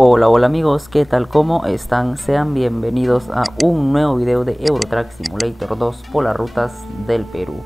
Hola, hola amigos, ¿qué tal? ¿Cómo están? Sean bienvenidos a un nuevo video de Eurotrack Simulator 2 por las rutas del Perú.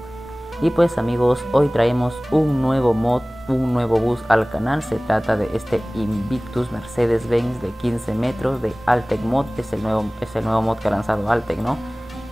Y pues amigos, hoy traemos un nuevo mod, un nuevo bus al canal. Se trata de este Invictus Mercedes-Benz de 15 metros de Altec Mod. Es el, nuevo, es el nuevo mod que ha lanzado Altec, ¿no?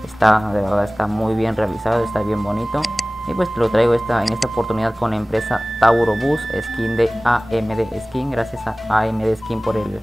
Está, de verdad, está muy bien realizado, está bien bonito. Y pues lo traigo esta, en esta oportunidad con la empresa Tauro Bus, skin de AMD Skin. Gracias a AMD Skin por el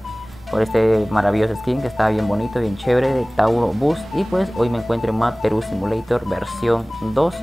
por este maravilloso skin que está bien bonito, bien chévere de Tauro Bus. Y pues hoy me encuentro en Map Perú Simulator versión 2,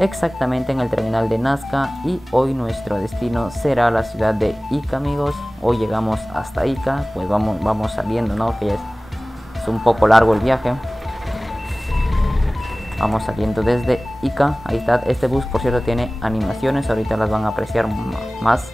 exactamente en el terminal de Nazca. Y hoy nuestro destino será la ciudad de Ica, amigos. Hoy llegamos hasta Ica, pues vamos, vamos saliendo, ¿no? Que es, es un poco largo el viaje. Vamos saliendo desde Ica. Ahí está. Este bus, por cierto, tiene animaciones. Ahorita las van a apreciar más.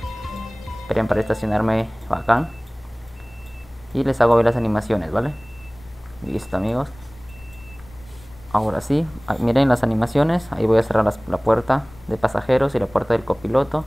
Esperen para estacionarme bacán. Y les hago ver las animaciones, ¿vale? Listo, amigos. Ahora sí. Miren las animaciones. Ahí voy a cerrar la puerta de pasajeros y la puerta del copiloto.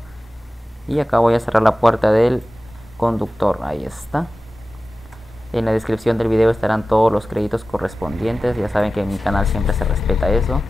Y acá voy a cerrar la puerta del conductor. Ahí está. En la descripción del video estarán todos los créditos correspondientes. Ya saben que en mi canal siempre se respeta eso.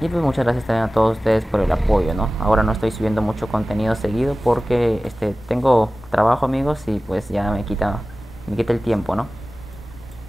Y pues muchas gracias también a todos ustedes por el apoyo, ¿no? Ahora no estoy subiendo mucho contenido seguido porque este tengo trabajo, amigos, y pues ya me quita me quita el tiempo, ¿no?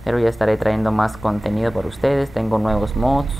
Pero ya estaré trayendo más contenido para ustedes. Tengo nuevos mods.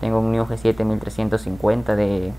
Tengo un New G7 1350 de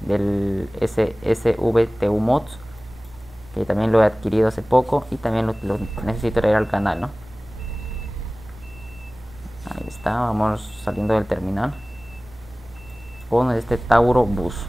del SVTU Mods también lo he adquirido hace poco y también lo, necesito traer al canal, ¿no? Ahí está, vamos saliendo del terminal con este Tauro Bus.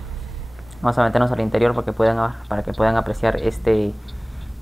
Vamos a meternos al interior para que puedan, para que puedan apreciar este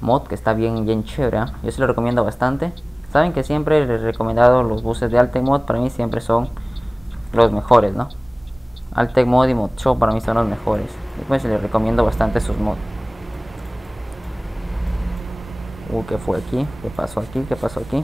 mod que está bien, bien chévere. ¿eh? Yo se lo recomiendo bastante. Saben que siempre les he recomendado los buses de Altec Mod, para mí siempre son los mejores, ¿no? Altec Mod y Mod Show para mí son los mejores. Pues les recomiendo bastante sus mods. Uh, ¿qué fue aquí? ¿Qué pasó aquí? ¿Qué pasó aquí?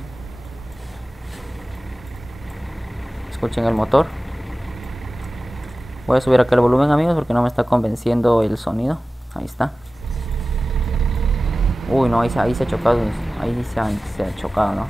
Escuchen el motor. Voy a subir acá el volumen, amigos, porque no me está convenciendo el sonido. Ahí está. Uy, no, ahí se, ahí se ha chocado. Ahí se, ha chocado, ¿no?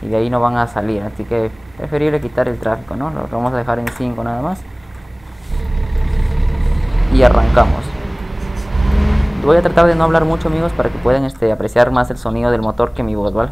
y de ahí no van a salir. Así que preferible quitar el tráfico, ¿no? Lo vamos a dejar en 5 nada más. Y arrancamos. Voy a tratar de no hablar mucho amigos para que puedan este, apreciar más el sonido del motor que mi voz, ¿vale?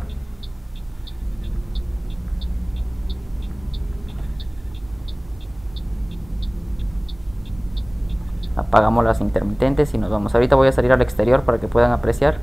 Apagamos las intermitentes y nos vamos. Ahorita voy a salir al exterior para que puedan apreciar.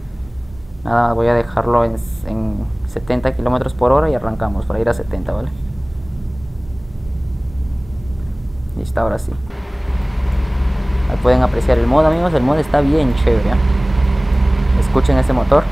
Nada voy a dejarlo en, en 70 kilómetros por hora y arrancamos para ir a 70, ¿vale? Listo, ahora sí. Ahí pueden apreciar el mod, amigos. El mod está bien chévere. ¿eh? Escuchen ese motor.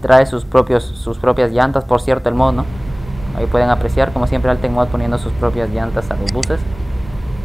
Trae sus propios sus propias llantas, por cierto, el mod, ¿no? Ahí pueden apreciar, como siempre, Alten Mod poniendo sus propias llantas a los buses,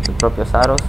sus propios aros.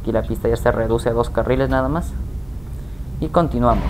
Aquí la pista ya se reduce a dos carriles nada más y continuamos.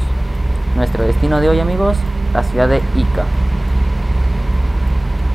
Nuestro destino de hoy amigos, la ciudad de Ica.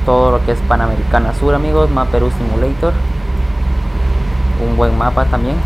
Todo lo que es Panamericana Sur amigos, Perú Simulator. Un buen mapa también.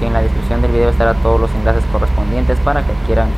En la descripción del video estará todos los enlaces correspondientes para que adquieran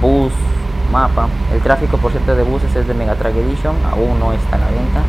bus, mapa. El tráfico por cierto de buses es de Megatrack Edition, aún no está a la venta.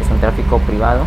Es un tráfico privado.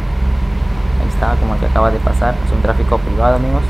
Ahí está como el que acaba de pasar. Es un tráfico privado amigos.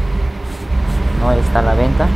No está a la venta.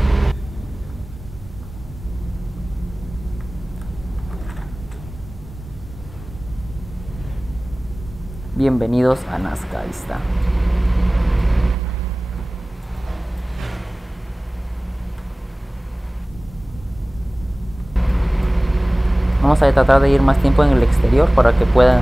Bienvenidos a Nazca, ahí está. Vamos a tratar de ir más tiempo en el exterior para que puedan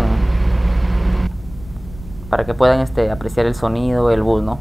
para que puedan este apreciar el sonido, el bus, ¿no?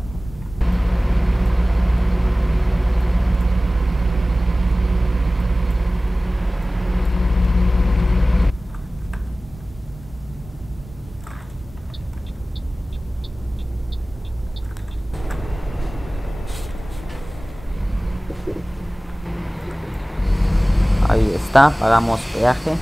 Ahí pagamos peaje.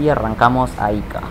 y arrancamos a Ica.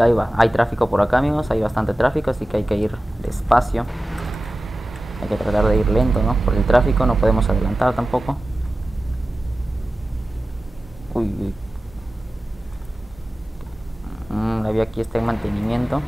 Hay tráfico por acá, amigos. Hay bastante tráfico, así que hay que ir despacio. Hay que tratar de ir lento, ¿no? Por el tráfico no podemos adelantar tampoco. Uy, uy. Mm, la vía aquí está en mantenimiento.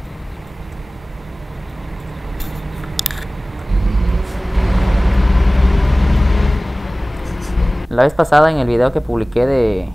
La vez pasada en el video que publiqué de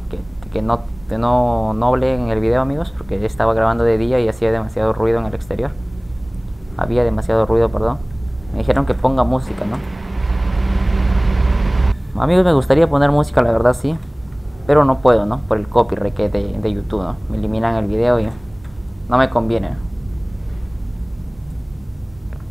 que no no, no hablé en el video amigos porque estaba grabando de día y hacía demasiado ruido en el exterior. Había demasiado ruido, perdón. Me dijeron que ponga música, ¿no? Amigos, me gustaría poner música, la verdad sí. Pero no puedo, ¿no? Por el copyright de, de YouTube, ¿no? Me eliminan el video y no me conviene.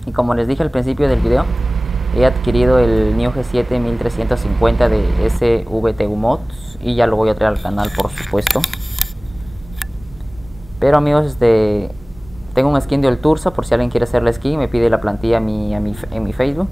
Y como les dije al principio del video, he adquirido el Neo G7 1350 de SVTU Mods y ya lo voy a traer al canal por supuesto. Pero amigos este tengo un skin de Oltursa por si alguien quiere hacer la skin me pide la plantilla a mi, a mi, en mi Facebook.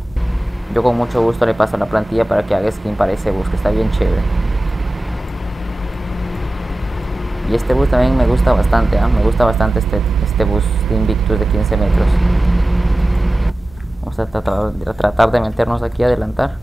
Yo con mucho gusto le paso la plantilla para que haga skin para ese bus que está bien chévere. Y este bus también me gusta bastante ¿eh? me gusta bastante este, este bus de Invictus de 15 metros Vamos a tratar, a de meternos aquí, adelantar.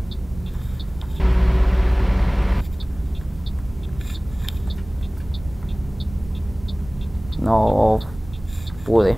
No pude.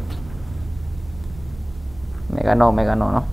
Me ganó, me ganó, ¿no?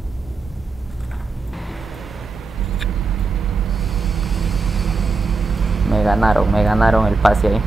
Me ganaron, me ganaron el pase ahí.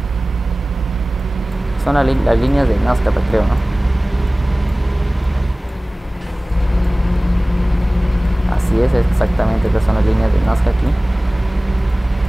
Son las, líneas de Nazca, creo, ¿no? Así es, exactamente estas son las líneas de Nazca aquí.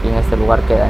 Y en este lugar queda.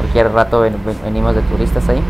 Cualquier rato venimos de turistas ahí.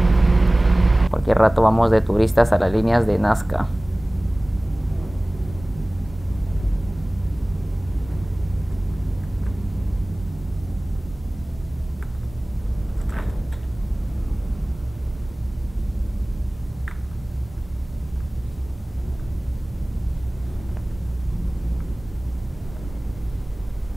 Cualquier rato vamos de turistas a las líneas de Nazca.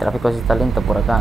Tráfico sí está lento por acá.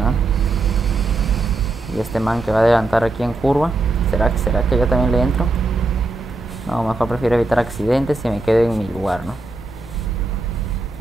Y este man que va a adelantar aquí en curva. ¿Será, será que yo también le entro? No, mejor prefiero evitar accidentes y me quedo en mi lugar, ¿no?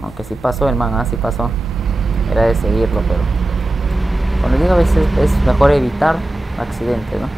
Aunque si pasó el man, ah, sí pasó. Era de seguirlo, pero... Cuando digo a veces es mejor evitar accidentes, ¿no?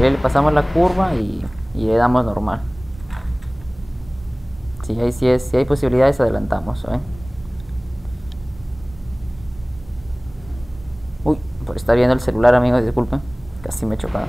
Le pasamos la curva y, y le damos normal. Si hay, si, es, si hay posibilidades adelantamos, ¿eh? Por estar viendo el celular, amigos, disculpen. Casi me he chocado.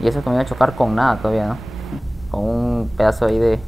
Y eso que me iba a chocar con nada todavía, ¿no? Con un pedazo ahí de...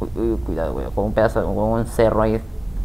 Uy, uy, cuidado, güey. Con un pedazo, con un cerro ahí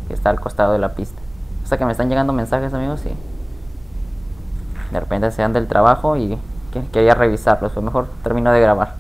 que está al costado de la pista. O sea que me están llegando mensajes, amigos, y... De repente se dan del trabajo y quería revisarlos. Pues mejor termino de grabar.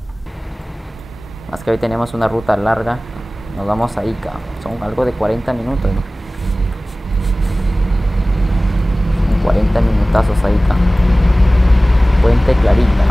Más que hoy tenemos una ruta larga. Nos vamos a Ica. Son algo de 40 minutos, ¿no? 40 minutazos ahí está. Puente Clarita.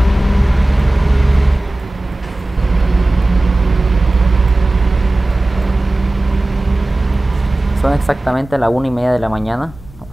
Son exactamente la una y media de la mañana.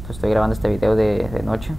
Estoy grabando este video de, de noche.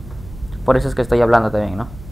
Por eso es que estoy hablando también, ¿no?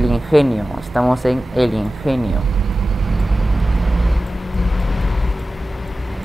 El Ingenio. Estamos en El Ingenio.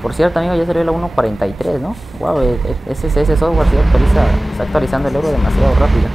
Por cierto, amigo, ya salió la 1.43, ¿no? Wow, e, e, ese, ese software se actualiza, está actualizando el euro demasiado rápido.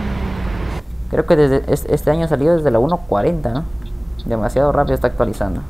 Creo que desde este año salió desde la 1.40, ¿no? Demasiado rápido está actualizando.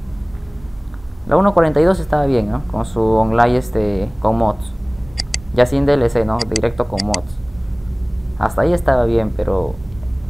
La 1.42 estaba bien, ¿no? Con su online este con mods. Ya sin DLC, ¿no? Directo con mods. Hasta ahí estaba bien, pero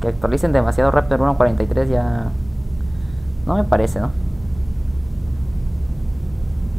que actualicen demasiado rápido el 1.43 ya no me parece, ¿no?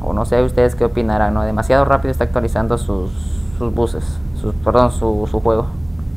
O no sé ustedes qué opinarán, ¿no? Demasiado rápido está actualizando sus, sus buses, sus, perdón, su, su juego.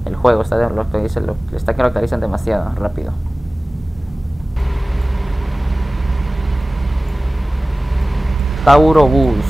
El juego está de, lo que dice, lo, está que lo actualizan demasiado rápido. Tauro Bus.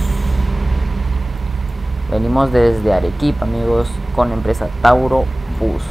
Venimos desde Arequipa, amigos, con empresa Tauro Bus.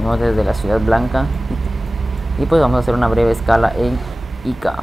Venimos desde la Ciudad Blanca. Y pues vamos a hacer una breve escala en Ica.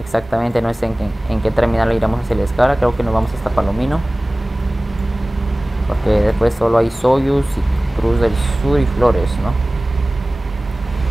Exactamente no sé en, en qué terminal iremos hacia la escala. Creo que nos vamos hasta Palomino. Porque después solo hay Soyuz y Cruz del Sur y Flores, ¿no?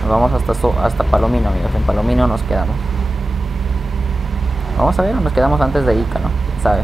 Nos vamos hasta, hasta Palomino, amigos. En Palomino nos quedamos. Vamos a ver, nos quedamos antes de Ica, ¿no? ¿Quién sabe?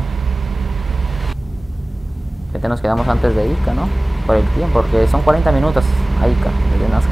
te nos quedamos antes de Ica, ¿no? Por el tiempo, porque son 40 minutos a Ica, desde Nazca.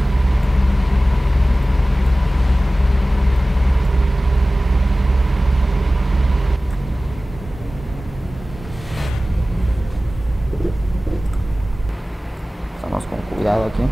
Estamos con cuidado aquí.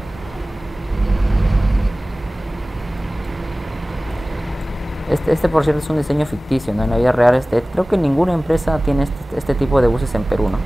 Este, este por cierto es un diseño ficticio, ¿no? En la vida real este, creo que ninguna empresa tiene este, este tipo de buses en Perú, ¿no?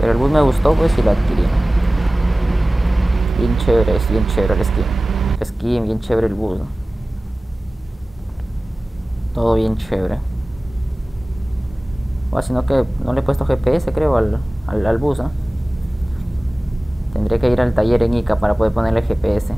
Pero el bus me gustó pues y lo adquirí. Bien chévere, es bien chévere el skin. El skin, bien chévere el bus. Todo bien chévere. O sino que no le he puesto GPS creo al, al, al bus, ¿no? Tendría que ir al taller en Ica para poder ponerle GPS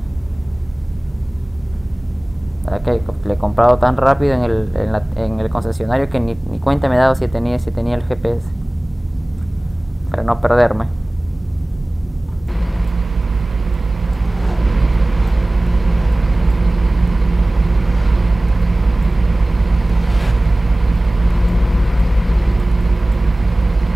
que le he comprado tan rápido en el, en, el concesionario que ni, ni, cuenta me he dado si tenía, si tenía el GPS para no perderme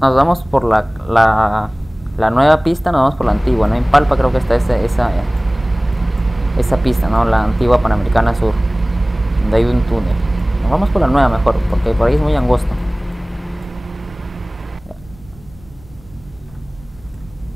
nos vamos por la, la, la, nueva pista, nos vamos por la antigua, ¿no? En Palpa creo que está esa, esa, esa pista, ¿no? La antigua Panamericana Sur, donde hay un túnel. Nos vamos por la nueva mejor, porque por ahí es muy angosto.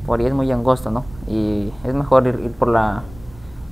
Por ahí es muy angosto, ¿no? Y es mejor ir, ir por la...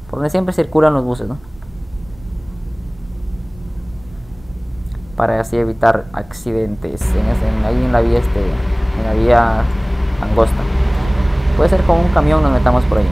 Por donde siempre circulan los buses, ¿no? Para así evitar accidentes en, ahí en la vía este en la vía angosta. Puede ser con un camión nos metamos por ahí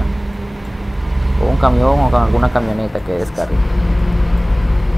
con un camión o con alguna camioneta que descargue.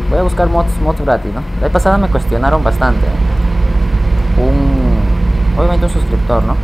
Voy a buscar mods, mods gratis no la vez pasada me cuestionaron bastante ¿eh? un obviamente un suscriptor no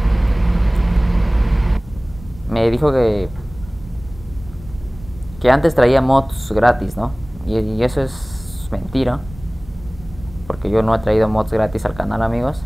me dijo que que antes traía mods gratis no y eso es mentira porque yo no he traído mods gratis al canal amigos.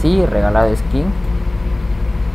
Sí regalado skin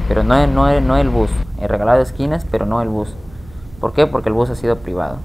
pero no, no, no el bus. He regalado skins pero no el bus. ¿por qué? porque el bus ha sido privado.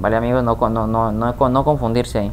Vale amigos no, no, no, no, no confundirse ahí.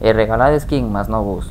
He regalado skin más no bus.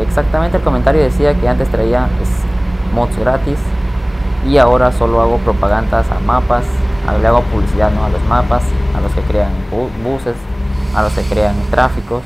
Exactamente el comentario decía que antes traía mods gratis y ahora solo hago propagandas a mapas le hago publicidad ¿no? a los mapas, a los que crean buses, a los que crean tráficos.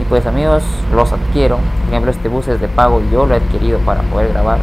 Y pues amigos, los adquiero. Por ejemplo, este bus es de pago y yo lo he adquirido para poder grabar.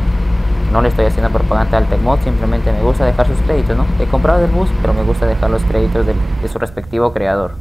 No le estoy haciendo propaganda al Tecmod, simplemente me gusta dejar sus créditos, ¿no? He comprado el bus, pero me gusta dejar los créditos de, su respectivo creador.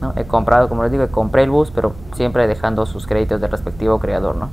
¿no? He comprado, como les digo, compré el bus, pero siempre dejando sus créditos del respectivo creador, ¿no?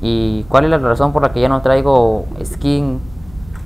¿Y cuál es la razón por la que ya no traigo skin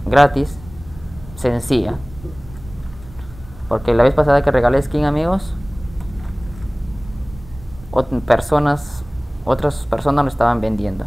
gratis? Sencilla. Porque la vez pasada que regalé skin amigos, personas, otras personas lo estaban vendiendo.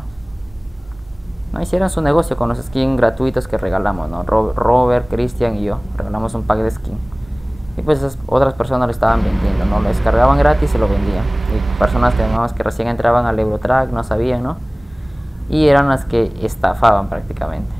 No hicieron su negocio con los skins gratuitos que regalamos, ¿no? Robert, Christian y yo regalamos un pack de skin. Y pues otras personas lo estaban vendiendo, ¿no? Lo descargaban gratis y lo vendían. Y personas que, que recién entraban al Eurotrack no sabían, ¿no? Y eran las que estafaban prácticamente.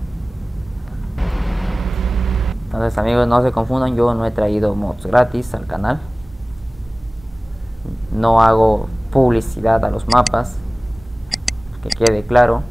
Entonces amigos no se confundan, yo no he traído mods gratis al canal. No hago publicidad a los mapas. que quede claro.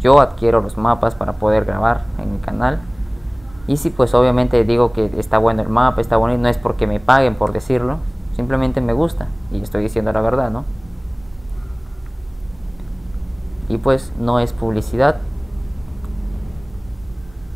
Yo adquiero los mapas para poder grabar en mi canal. Y si pues obviamente digo que está bueno el mapa, está bonito, no es porque me paguen por decirlo, simplemente me gusta y estoy diciendo la verdad, ¿no? Y pues no es publicidad.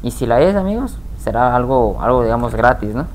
Y si la es, amigos, será algo, algo digamos gratis, ¿no?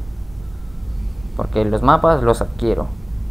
Porque los mapas los adquiero.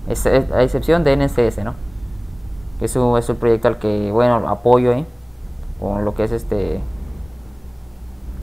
Es, a excepción de NCS, ¿no? Eso es un proyecto al que, bueno, apoyo, ¿eh? Con lo que es este...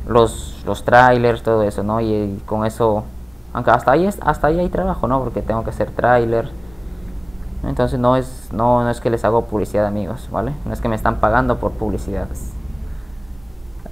Los, los trailers, todo eso, ¿no? Y, con eso... Aunque hasta ahí, es, hasta ahí hay trabajo, ¿no? Porque tengo que hacer trailers. Entonces no es, no, no es que les hago publicidad, amigos, ¿vale? No es que me están pagando por publicidades.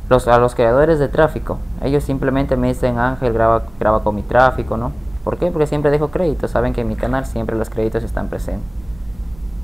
Los, a los creadores de tráfico, ellos simplemente me dicen, Ángel, graba, graba con mi tráfico, ¿no? ¿Por qué? Porque siempre dejo créditos. Saben que en mi canal siempre los créditos están presentes.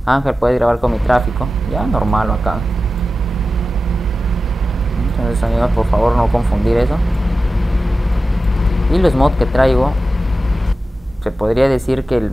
Ángel, puede grabar con mi tráfico. Ya, normal acá. Entonces, amigos, por favor, no confundir eso. Y los mods que traigo, se podría decir que el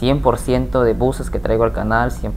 100% de buses que traigo al canal, 100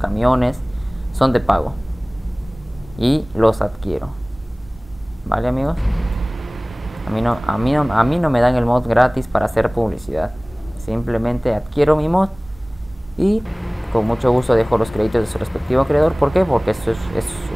camiones, son de pago. Y los adquiero. ¿Vale, amigos? A mí, no, a, mí a mí no me dan el mod gratis para hacer publicidad. Simplemente adquiero mi mod y con mucho gusto dejo los créditos de su respectivo creador. ¿Por qué? Porque esto es,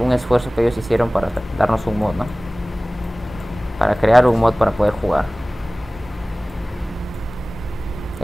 un esfuerzo que ellos hicieron para darnos un mod, ¿no? Para crear un mod para poder jugar.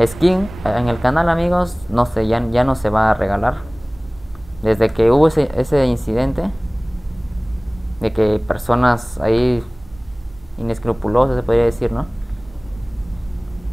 Skin en el canal, amigos, no sé, ya, ya no se va a regalar. Desde que hubo ese, ese incidente de que personas ahí inescrupulosos, se podría decir, ¿no?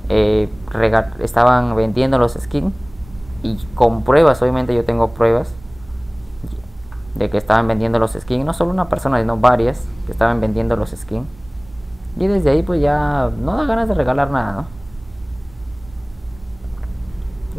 Eh, estaban vendiendo los skins y con pruebas, obviamente yo tengo pruebas de que estaban vendiendo los skins, no solo una persona, sino varias que estaban vendiendo los skins. Y desde ahí pues ya no da ganas de regalar nada, ¿no?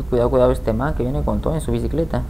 Cuidado, cuidado este man que viene con todo en su bicicleta.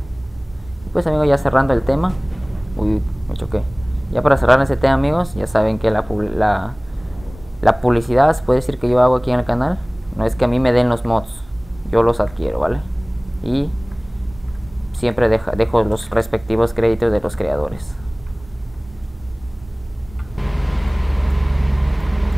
pues amigos, ya cerrando el tema. Uy, me choqué. Ya para cerrar ese tema, amigos, ya saben que la, la, la publicidad se puede decir que yo hago aquí en el canal. No es que a mí me den los mods, yo los adquiero, ¿vale? Y siempre dejo los respectivos créditos de los creadores.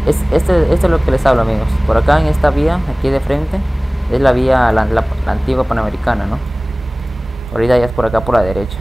Es, este, esto es lo que les hablo, amigos. Por acá en esta vía, aquí de frente, es la vía, la antigua panamericana, ¿no? Ahorita ya es por acá por la derecha.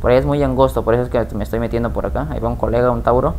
Por ahí es muy angosto, por eso es que me estoy metiendo por acá. Ahí va un colega, un Tauro.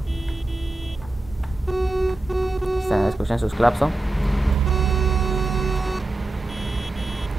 Están escuchando sus clapson.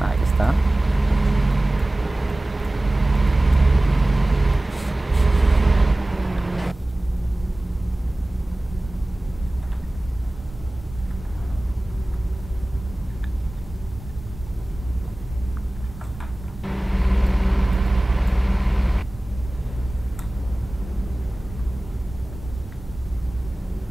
Ahí está.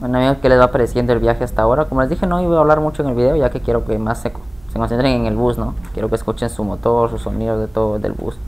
Bueno amigos, ¿qué les va pareciendo el viaje hasta ahora? Como les dije, no iba a hablar mucho en el video, ya que quiero que más se, se concentren en el bus, ¿no? Quiero que escuchen su motor, sus sonidos de todo del bus.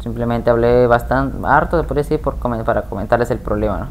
Simplemente hablé bastante, harto, podría decir, por, para comentarles el problema.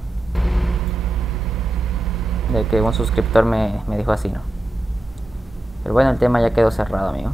De que un suscriptor me, me dijo así, ¿no? Pero bueno, el tema ya quedó cerrado, amigos.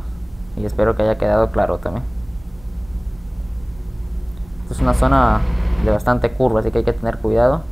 Y espero que haya quedado claro también. Esta es una zona de bastante curva, así que hay que tener cuidado.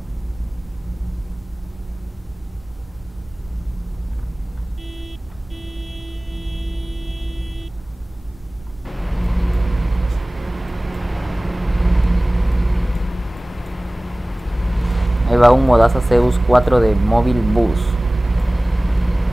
Va un Modaza Zeus 4 de Mobile Bus.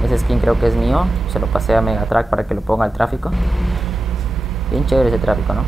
Ese skin creo que es mío. Se lo pasé a Megatrack para que lo ponga al tráfico. Bien chévere ese tráfico, ¿no?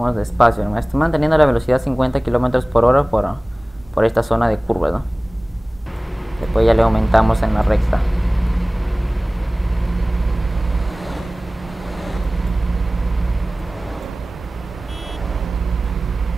Vamos despacio, ¿no? estoy manteniendo la velocidad 50 km por hora por, por esta zona de curva, ¿no? Después ya le aumentamos en la recta.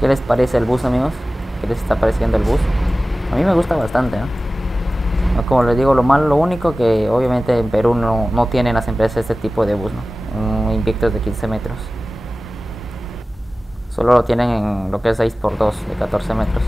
¿Qué les parece el bus, amigos? ¿Qué les está pareciendo el bus? A mí me gusta bastante. Como les digo, lo malo, lo único que obviamente en Perú no, no tienen las empresas este tipo de bus, ¿no? Un Invictus de 15 metros. Solo lo tienen en lo que es 6x2 de 14 metros.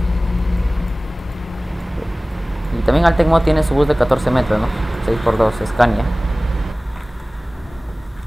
Y también Altecmo tiene su bus de 14 metros, ¿no? 6x2, Scania.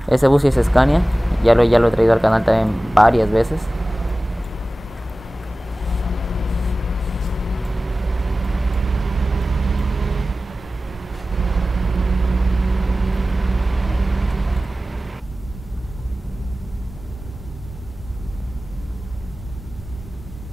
Ese bus es Scania. Ya lo, ya lo he traído al canal también varias veces.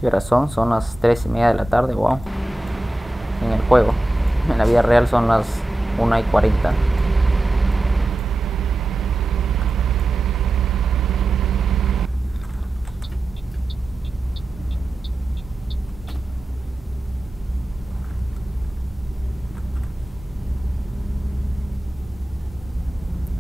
¿Qué horas son? Son las 3 y media de la tarde, wow. En el juego. En la vida real son las 1 y 40.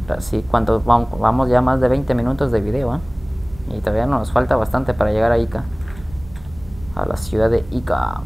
Así, cuando vamos, vamos ya más de 20 minutos de video, ¿eh? Y todavía nos falta bastante para llegar a Ica a la ciudad de Ica.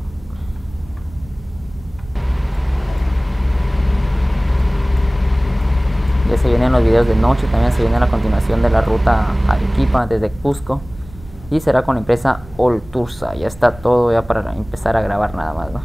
Ya se vienen los videos de noche, también se viene la continuación de la ruta a Arequipa desde Cusco. Y será con la empresa Oltursa. Ya está todo ya para empezar a grabar nada más.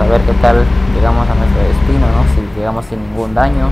a ver qué tal llegamos a nuestro destino, ¿no? Si llegamos sin ningún daño.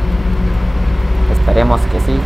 Esperemos que sí,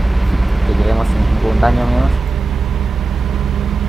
que lleguemos sin ningún daño, amigos.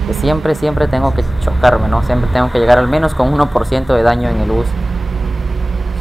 Que siempre, siempre tengo que chocarme, ¿no? Siempre tengo que llegar al menos con 1% de daño en el bus.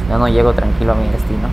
Si no, no llego tranquilo a mi destino.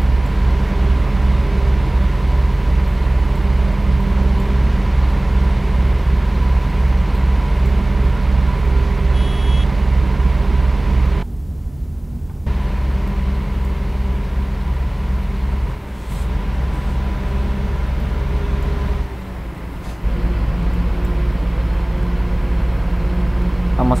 Vamos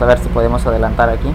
a si podemos adelantar aquí.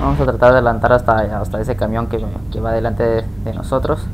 Vamos a tratar de adelantar hasta, hasta ese camión que, va delante de, nosotros.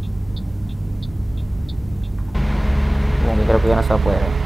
Bien, creo que ya no se va a poder.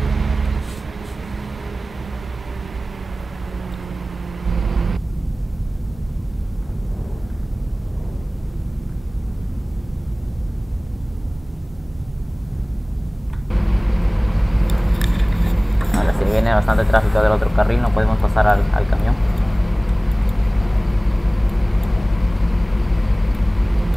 viene bastante tráfico del otro carril, no podemos pasar al, al camión.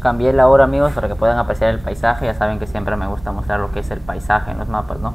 Cambié la hora amigos para que puedan apreciar el paisaje. Ya saben que siempre me gusta mostrar lo que es el paisaje en los mapas, ¿no?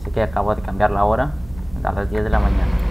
Así que acabo de cambiar la hora a las 10 de la mañana.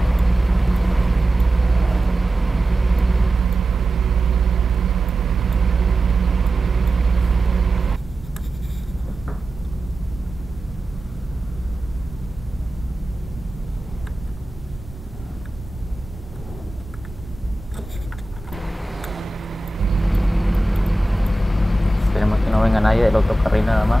nadie del otro carril nada más.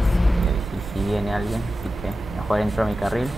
Si, si viene alguien, así que mejor entro a mi carril.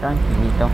Tranquilito.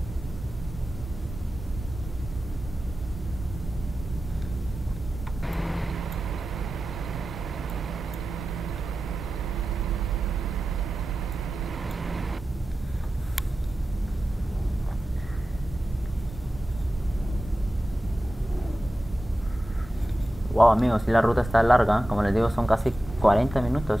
Amigos, si la ruta está larga, como les digo son casi 40 minutos.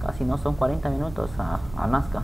Casi no son 40 minutos a, a Nazca.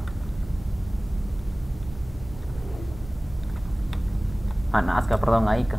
A Nazca, perdón, a Ica.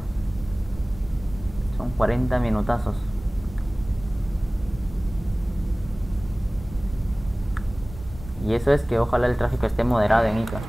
Son 40 minutazos. Y eso es que ojalá el tráfico esté moderado en Ica.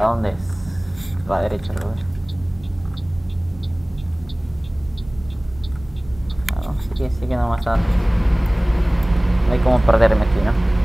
Para dónde es? Va a derecha, lo Bueno, sí que, sí que no más No hay como perderme aquí, ¿no?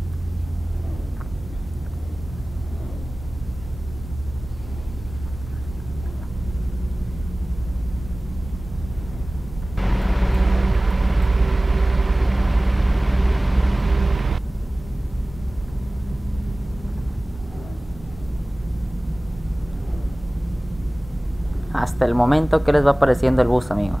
Hasta el momento que les va apareciendo el bus amigos.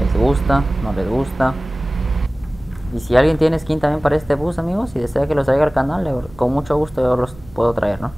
¿Les gusta? ¿No les gusta? Y si alguien tiene skin también para este bus amigos y desea que los traiga al canal, con mucho gusto yo los puedo traer, ¿no?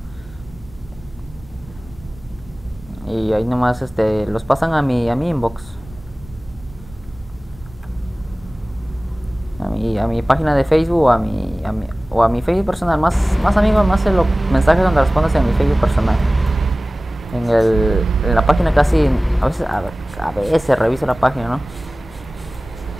Y ahí nomás este los pasan a mi a mi inbox. A mi, a mi página de Facebook a mi, a mi, o a mi Facebook personal. Más, más amigos, más mensajes donde respondas en mi Facebook personal. En, el, en la página casi, a veces, a, reviso la página, ¿no?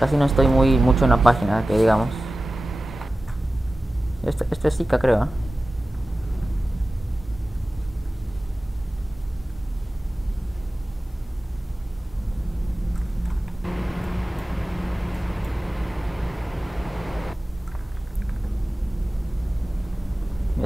Casi no estoy muy mucho en la página, que digamos. Esto, esto es Zika, creo, ¿eh?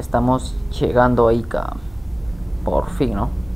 estamos llegando a Ica. Por fin, ¿no?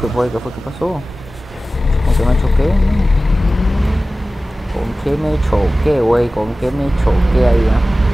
¿Qué fue? ¿Qué fue? ¿Qué pasó? ¿Con qué me choqué? ¿Con qué me choqué, güey? ¿Con qué me choqué ahí, ¿no?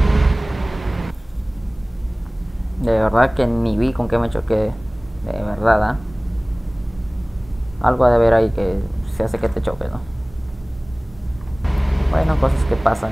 De verdad que ni vi con qué me choqué. De verdad, ¿eh? Algo de ver ahí que se hace que te choque, ¿no? Bueno, cosas que pasan.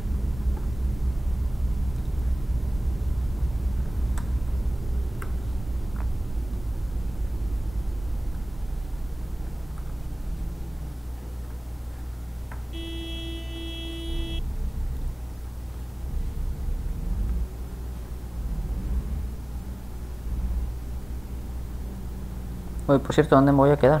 Uy, por cierto, ¿dónde me voy a quedar?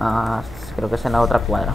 Ah, creo que es en la otra cuadra.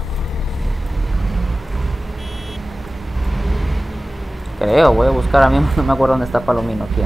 Creo, voy a buscar a mí, no me acuerdo dónde está Palomino aquí.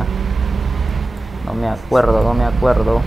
No me acuerdo, no me acuerdo.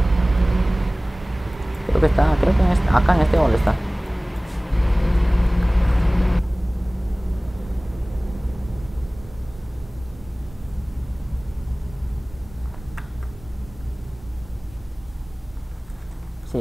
Creo que está, creo que este, acá en este gol está.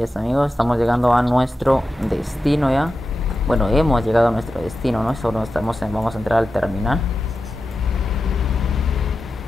Amigos, estamos llegando a nuestro destino ya. Bueno, hemos llegado a nuestro destino, ¿no? Solo estamos vamos a entrar al terminal.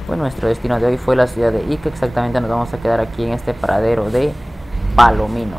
Bueno, nuestro destino de hoy fue la ciudad de Ica. Exactamente nos vamos a quedar aquí en este paradero de Palomino.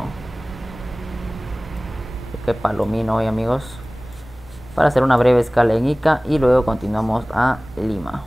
Que Palomino hoy amigos. Para hacer una breve escala en Ica y luego continuamos a Lima.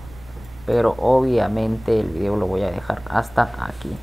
Pero obviamente el video lo voy a dejar hasta aquí.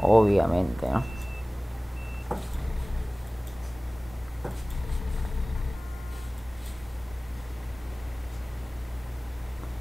Obviamente, ¿no?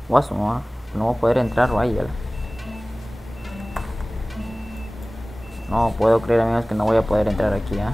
Guaso, ¿no? no voy a poder entrar, vaya. No puedo creer, amigos, que no voy a poder entrar aquí, ¿eh?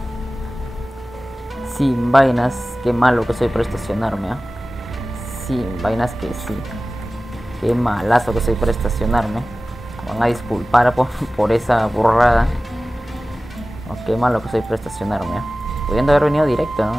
Sin vainas, qué malo que soy para estacionarme, ¿eh? Sin vainas que sí. Qué malazo que soy para estacionarme van a disculpar por, esa burrada. Oh, qué malo que soy para estacionarme. ¿eh? Pudiendo haber venido directo, ¿no?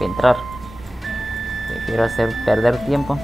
Y entrar. Prefiero hacer perder tiempo.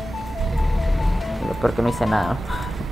Lo peor que no hice nada,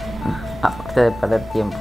Aparte de perder tiempo.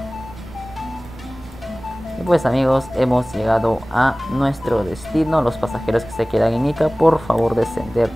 Y pues amigos, hemos llegado a nuestro destino. Los pasajeros que se quedan en Ica, por favor descender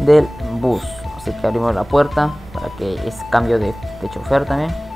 del bus. Así que abrimos la puerta para que es cambio de chofer también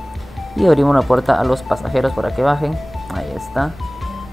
y abrimos la puerta a los pasajeros para que bajen. Ahí está.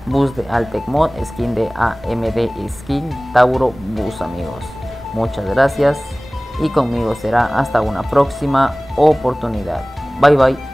Bus de Altec Mod skin de AMD skin Tauro bus amigos. Muchas gracias. Y conmigo será hasta una próxima oportunidad. Bye bye